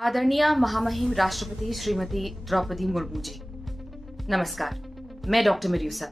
आदरणीय महामहिम राष्ट्रपति श्रीमती द्रौपदी मुर्मू जी, नमस्कार। मैं डॉक्टर मिर्यूसा,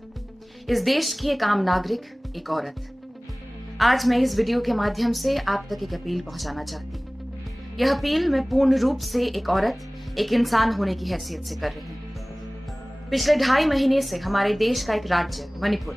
इस देश की एक आम नागरिक, एक औरत। आज मैं इस वीडियो के माध्यम से आप तक एक अपील पहुंचाना चाहती हूँ। यह अपील मैं पूर्ण रूप से एक औरत, एक इंसान होने की हैसियत से कर रही हूँ। पिछले ढाई महीने से हमारे देश का एक राज्य, मणिपुर,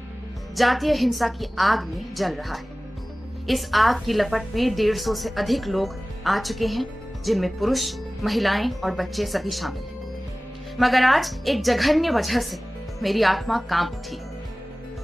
जातीय हिंसा की आग में जल रहा है। इस आग की लपट में डेढ़ सौ से अधिक लोग आ चुके हैं। जिनमें पुरुष, महिलाएँ और बच्चे सभी शामिल हैं। मगर आज एक जघन्य वजह से मेरी आत्मा काँप उठी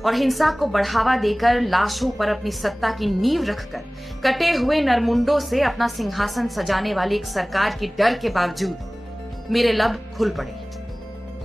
और हिंसा को बढ़ावा देकर लाशों पर अपनी सत्ता की नींव रखकर कटे हुए नरमुंडों से अपना सिंहासन सजाने वाली एक सरकार की डर के बावजूद मेरे लब खुल पड़े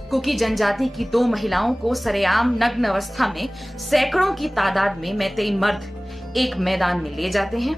कुकी जनजाति की दो महिलाओं को सरेआम नग्न अवस्था में, सैकड़ों की तादाद में मैते मर्द एक मैदान में ले जाते हैं।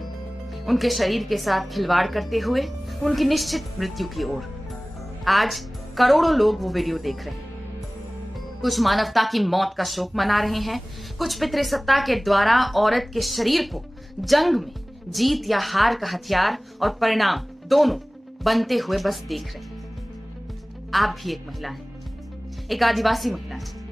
उनके शरीर के साथ खिलवाड़ करते हुए उनकी निश्चित मृत्यु की ओर। आज करोड़ों लोग वो वीडियो देख रहे हैं। कुछ मानवता की मौत का शोक मना रहे हैं, कुछ पितृसत्ता के द्वारा औरत के शरीर को जंग में जीत या हार का हथियार और परिणाम दोनों बनते हुए बस देख रहे हैं। आप भी एक महिला हैं, एक आदिवासी महिला है।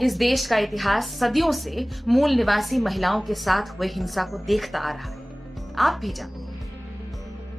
इस देश का इतिहास सदियों से मूल निवासी महिलाओं के साथ हुए हिंसा को देखता आ रहा है। आप भी जानते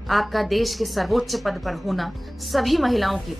आपका देश के सर्वोच्च पद पर होना सभी महिलाओं के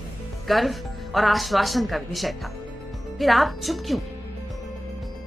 गर्व और आश्वासन का विषय था। फिर आप चुप क्यों?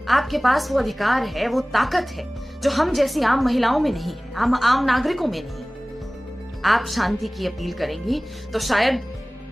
आपके पास वो अधिकार है, वो ताकत है, जो हम जैसी आम महिलाओं में नहीं है, आम आम नागरिकों में नहीं आप शांति की अपील करेंगी तो शायद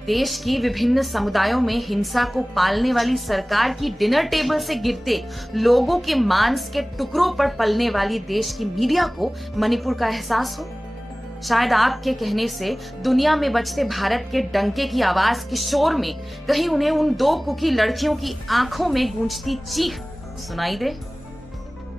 देश की विभिन्न समुदायों में हिंसा को पालने वाली सरकार की डिनर टेबल से गिरते लोगों के मांस के टुकड़ों पर पलने वाली देश की मीडिया को मणिपुर का एहसास हो? शायद आपके कहने से दुनिया में बचते भारत के डंके की आवाज़ के शोर में कहीं उन्हें उन दो कुकी लड़कियों की आँखों में गूंजती चीख सुनाई दे।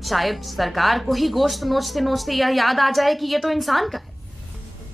शायद सरकार को ही गोश्त नोचते नोचते यह याद आ जाए कि यह तो इंसान का है।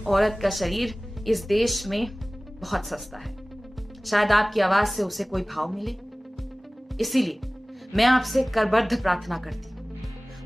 औरत का शरीर इस देश में बहुत सस्ता है। शायद आपकी आवाज़ से उसे कोई भाव मिले। इसीलिए मैं आपसे करबद्ध प्रार्थना करती हूँ।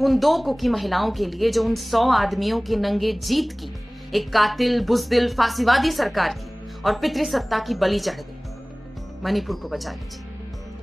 उन दो कुकी महिलाओं के लिए जो उन सौ आदमियों के नंगे जीत की एक कातिल, बुजदिल, फांसीवादी सरकार की और पितृसत्ता की बलि चढ़ गई। मणिपुर को बचा लीजिए।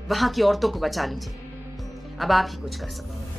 वहाँ की औरतों को बचा लीजिए। अब आप ही कुछ कर सकते